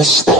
Monster. ส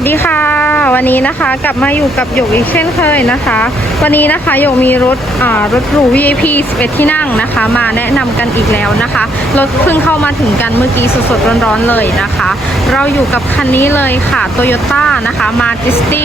วัสดีค่ะ วันนี้นะคะกลับมาอยู่กับหยกอีกเช่นเคยนะคะ วันนี้นะคะหยกมีรถอ่ารถหรู VIP 11 ที่นั่งนะคะ มาแนะนำกันอีกแล้วนะคะรถเพิ่งเข้ามาถึงกันเมื่อกี้สดๆร้อนๆเลยนะคะ เราอยู่กับคันนี้เลยค่ะ Toyota นะคะ Majesty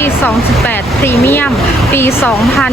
2.8 Premium ปี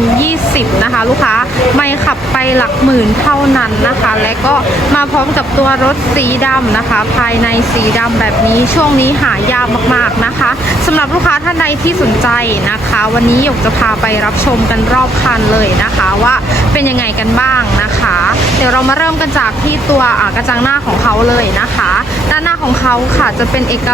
2020 นะคะ ลูกค้าไม่ขับไปหลักหมื่นเท่านั้นนะคะ และก็มาพร้อมกับตัวรถสีดำนะคะ ภายในสีดำแบบนี้ช่วงนี้หายากมากๆนะคะสำหรับลูกค้าท่านใดที่สนใจนะคะ วันนี้หยกจะพาไปรับชมกันรอบคันเลยนะคะว่าเป็นยังไงกันบ้างนะคะ เดี๋ยวเรามาเริ่มกันจากที่ตัวกระจังหน้าของเขาเลยนะคะ ด้านหน้าของเขาค่ะจะเป็นเอก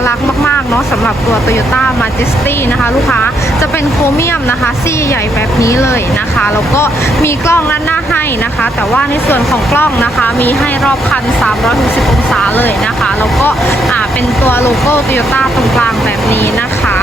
ลักษณ์มากๆเนาะสำหรับตัว Toyota Majesty นะคะลูกค้าจะเป็นโครเมียมนะคะซี่ใหญ่แบบนี้เลยนะคะแล้วก็มีกล้องด้านหน้าให้นะคะ แต่ว่าในส่วนของกล้องนะคะ มีให้รอบคัน 360 องศาเลยนะคะ แล้วก็เป็นตัวโลโก้ Toyota ตรงกลางแบบนี้นะคะ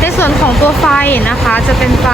ในส่วนของตัวไฟนะคะจะเป็นไฟ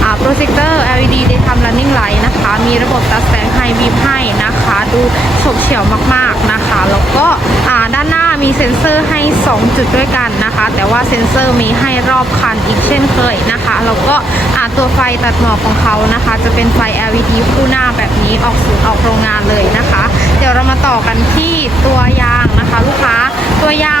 อ่าโปรเจคเตอร์ LED daytime running light นะคะ มีระบบตัดแสงไฮบีมให้นะคะ ดูโฉบเฉี่ยวมากๆนะคะ แล้วก็อ่าด้านหน้ามีเซ็นเซอร์ให้ 2 จุดด้วยกันนะคะ แต่ว่าเซ็นเซอร์มีให้รอบคันอีกเช่นเคยนะคะ แล้วก็อ่าตัวไฟตัดหมอกของเขานะคะ จะเป็นไฟ LED คู่หน้าแบบนี้ออกสู่ออกโรงงานเลยนะคะ เดี๋ยวเรามาต่อกันที่ตัวยางนะคะ ลูกค้าตัวยาง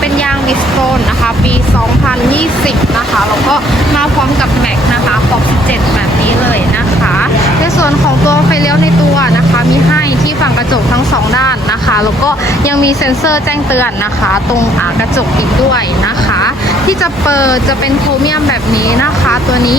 เป็นยางดิสโทนนะคะปี 2020 นะคะ แล้วก็มาพร้อมกับแม็กนะคะขอบ17 แบบนี้เลยนะคะ ในส่วนของตัวไฟเลี้ยวในตัวนะคะ มีให้ที่ฝั่งกระจกทั้งสองด้านนะคะ แล้วก็ยังมีเซ็นเซอร์แจ้งเตือนนะคะ ตรงอากระจกอีกด้วยนะคะ ที่จะเปิดจะเป็นโครเมียมแบบนี้นะคะ ตัวนี้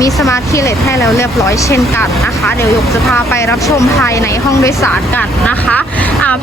มีสมาร์ทคีย์เลสให้แล้วเรียบร้อยเช่นกันนะคะ เดี๋ยวหยกจะพาไปรับชมภายในห้องโดยสารกันนะคะ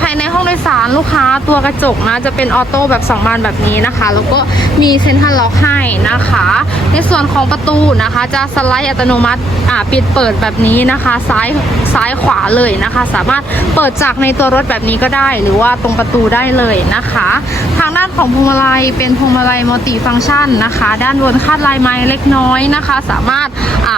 ภายในห้องโดยสารลูกค้าตัวกระจกนะจะเป็นออโต้แบบ2บานแบบนี้นะคะ แล้วก็มีเซ็นทรัลล็อกให้นะคะ ในส่วนของประตูนะคะ จะสไลด์อัตโนมัติอ่าปิดเปิดแบบนี้นะคะ ซ้ายซ้ายขวาเลยนะคะ สามารถเปิดจากในตัวรถแบบนี้ก็ได้ หรือว่าตรงประตูได้เลยนะคะ ทางด้านของพวงมาลัยเป็นพวงมาลัยมัลติฟังก์ชันนะคะ ด้านบนคาดลายไม้เล็กน้อยนะคะ สามารถอ่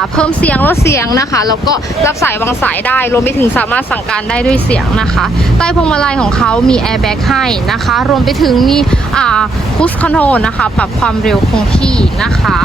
าเพิ่มเสียงลดเสียงนะคะ แล้วก็รับสายวางสายได้รวมไปถึงสามารถสั่งการได้ด้วยเสียงนะคะใต้พวงมาลัยของเขามีแอร์แบ็กให้นะคะ รวมไปถึงมีอ่าพุชคอนโทรลนะคะ ปรับความเร็วคงที่นะคะ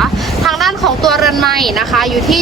ทางด้านของตัวเรือนไม้นะคะ อยู่ที่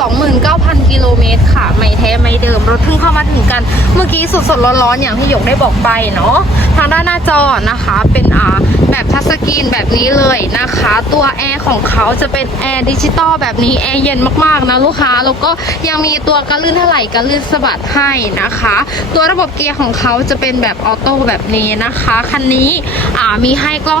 29,000 กิโลเมตรค่ะ ไม่แท้ไม่ รถเพิ่งเข้ามาถึงกัน เมื่อกี้สดๆร้อนๆอย่างที่หยกได้บอกไปเนาะทางด้านหน้าจอนะคะเป็นอ่าแบบทัชสกรีนแบบนี้เลยนะคะ ตัวแอร์ของเขาจะเป็นแอร์ดิจิตอลแบบนี้แอร์เย็นมากๆนะลูกค้าแล้วก็ยังมีตัวกระลื่นถลายกระลื่นสะบัดให้นะคะ ตัวระบบเกียร์ของเขาจะเป็นแบบออโต้แบบนี้นะคะคันนี้อ่ามีให้กล้อง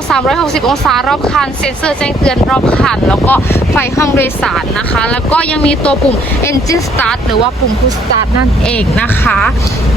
360 องศารอบคันเซ็นเซอร์แจ้งเตือนรอบคัน แล้วก็ไฟห้องโดยสารนะคะ แล้วก็ยังมีตัวปุ่ม engine start หรือว่าปุ่ม push start นั่นเองนะคะ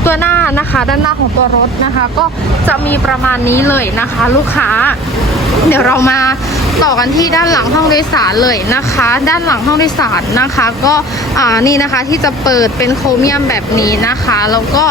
ตัวหน้านะคะด้านหน้าของตัวรถนะคะ ก็จะมีประมาณนี้เลยนะคะ ลูกค้า เดี๋ยวเรามาต่อกันที่ด้านหลังห้องโดยสารเลยนะคะ ด้านหลังห้องโดยสารนะคะ ก็อ่านี่นะคะที่จะเปิดเป็นโครเมียมแบบนี้นะคะ แล้วก็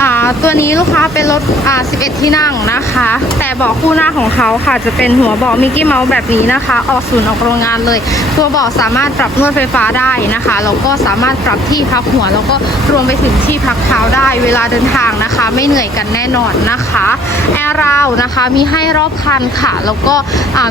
อ่าตัวนี้ลูกค้าเป็นรถอ่า11 ที่นั่งนะคะ แต่เบาะคู่หน้าของเขาค่ะจะเป็นหัวเบาะมิกกี้เมาส์แบบนี้นะคะ ออกศูนย์ออกโรงงานเลย ตัวเบาะสามารถปรับนวดไฟฟ้าได้นะคะแล้วก็สามารถปรับที่พักหัว แล้วก็รวมไปถึงที่พักเท้าได้เวลาเดินทางนะคะ ไม่เหนื่อยกันแน่นอนนะคะแอร์ราวนะคะมีให้รอบคันค่ะ แล้วก็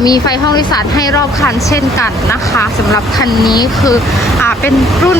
มีไฟห้องโดยสารให้รอบคันเช่นกันนะคะสำหรับคันนี้คืออเป็นรุ่น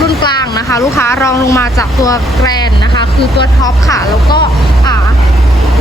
รุ่นกลางนะคะ ลูกค้ารองลงมาจากตัวแกรนนะคะ คือตัวท็อปค่ะ แล้วก็อ่า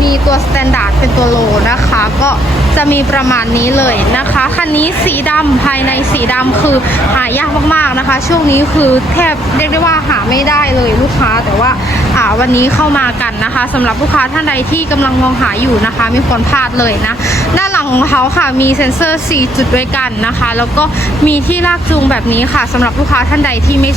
มีตัวสแตนดาร์ดเป็นตัวโลนะคะ ก็จะมีประมาณนี้เลยนะคะคันนี้สีดำภายในสีดำคือหายากมากๆนะคะ ช่วงนี้คือแทบเรียกได้ว่าหาไม่ได้เลยลูกค้าแต่ว่า อ่าวันนี้เข้ามากันนะคะสำหรับลูกค้าท่านใดที่กำลังมองหาอยู่นะคะม่ควรพลาดเลยนะ ด้านหลังของเขาค่ะมีเซ็นเซอร์ 4 จุดด้วยกันนะคะ แล้วก็มีที่ลากจูงแบบนี้ค่ะสำหรับลูกค้าท่านใดที่ไม่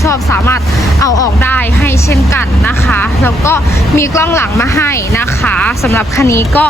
ชอบสามารถเอาออกได้ให้เช่นกันนะคะ แล้วก็มีกล้องหลังมาให้นะคะสำหรับคันนี้ก็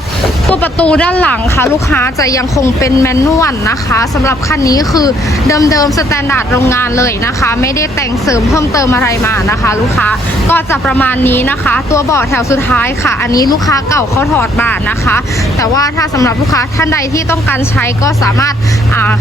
ตัวประตูด้านหลังค่ะ ลูกค้าจะยังคงเป็นแมนนวลนะคะสำหรับคันนี้คือเดิมๆสแตนดาร์ดโรงงานเลยนะคะ ไม่ได้แต่งเสริมเพิ่มเติมอะไรมานะคะ ลูกค้าก็จะประมาณนี้นะคะ ตัวเบาะแถวสุดท้ายค่ะ อันนี้ลูกค้าเก่าเขาถอดบานะคะ แต่ว่าถ้าสำหรับลูกค้าท่านใดที่ต้องการใช้ก็สามารถอ่า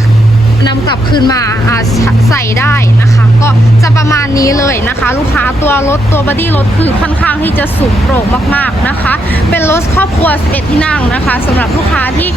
นำกลับคืนมาใส่ได้นะคะ ก็จะประมาณนี้เลยนะคะ ลูกค้าตัวรถตัวบอดี้รถคือค่อนข้างที่จะสูงโปร่งมากๆนะคะ เป็นรถครอบครัว11ที่นั่งนะคะสำหรับลูกค้าที่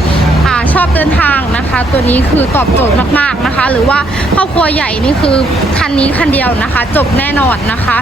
อชอบเดินทางนะคะ ตัวนี้คือตอบโจทย์มากๆนะคะ หรือว่าครอบครัวใหญ่นี่คือคันนี้คันเดียวนะคะ จบแน่นอนนะคะ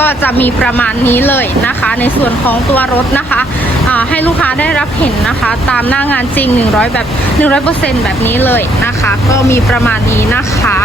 ก็จะมีประมาณนี้เลยนะคะ ในส่วนของตัวรถนะคะ ให้ลูกค้าได้รับเห็นนะคะ ตามหน้างานจริง 100 แบบ 100%แบบนี้เลยนะคะ ก็มีประมาณนี้นะคะ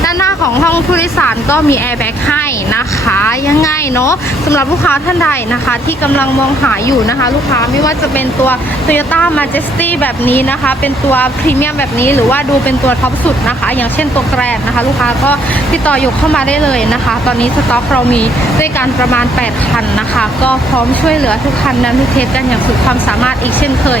ด้านหน้า ของห้องผู้โดยสารก็มีแอร์แบ็กให้นะคะ ยังไงเนาะสำหรับลูกค้าท่านใดนะคะ ที่กำลังมองหาอยู่นะคะ ลูกค้าไม่ว่าจะเป็นตัว Toyota Majesty แบบนี้นะคะ เป็นตัวพรีเมียมแบบนี้หรือว่าดูเป็นตัวท็อปสุดนะคะ อย่างเช่นตัวแกรนนะคะ ลูกค้าก็ติดต่ออยู่เข้ามาได้เลยนะคะ ตอนนี้สต็อกเรามีด้วยกันประมาณ 8 คันนะคะ ก็พร้อมช่วยเหลือทุกคันนั้นทุกเทสกันอย่างสุดความสามารถอีกเช่นเคย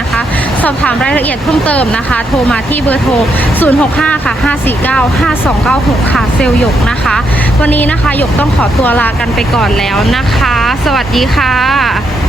นะคะ สอบถามรายละเอียดเพิ่มเติมนะคะ โทรมาที่เบอร์โทร 065 ค่ะ 549 5296 ค่ะค่ะเซลล์หยกนะคะ วันนี้นะคะหยกต้องขอตัวลากันไปก่อนแล้วนะคะ สวัสดีค่ะ